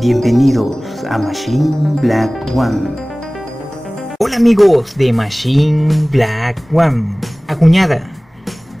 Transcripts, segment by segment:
Bienvenidos a Machine Black One. Hola amigos de Machine Black One. Acuñada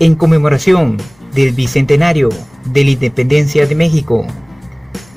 en conmemoración del bicentenario de la independencia de México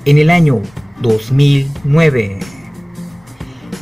en el año 2009.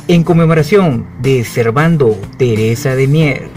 En conmemoración de Servando Teresa de Mier.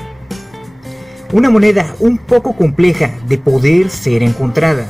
Una moneda un poco compleja de poder ser encontrada.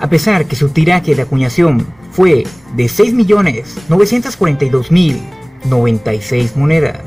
A pesar que su tiraje de acuñación fue de 6.942.096 monedas.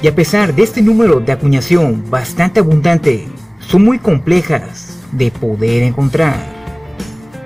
Y a pesar de este número de acuñación bastante abundante, son muy complejas de poder encontrar.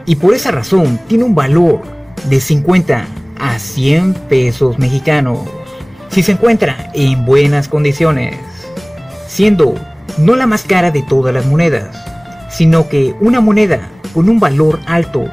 Y por esa razón tiene un valor de 50 a 100 pesos mexicanos si se encuentra en buenas condiciones, siendo no la más cara de todas las monedas, sino que una moneda con un valor alto,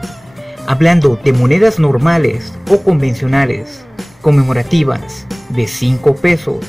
hablando de monedas normales o convencionales, conmemorativas de 5 pesos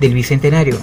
del Bicentenario.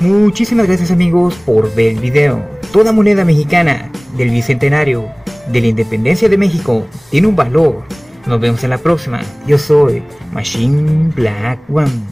Muchísimas gracias amigos por ver el video. Toda moneda mexicana del Bicentenario de la Independencia de México tiene un valor. Nos vemos en la próxima. Yo soy Machine Black One.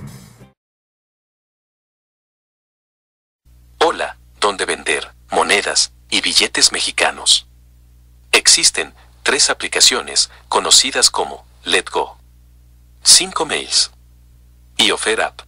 Hola, ¿dónde vender monedas y billetes mexicanos? Existen tres aplicaciones conocidas como Letgo, 5 Mails y OfferUp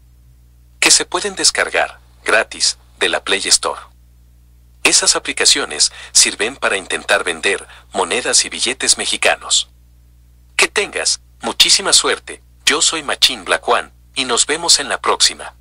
que se pueden descargar gratis de la Play Store. Esas aplicaciones sirven para intentar vender monedas y billetes mexicanos. Que tengas muchísima suerte. Yo soy Machine Black One y nos vemos en la próxima.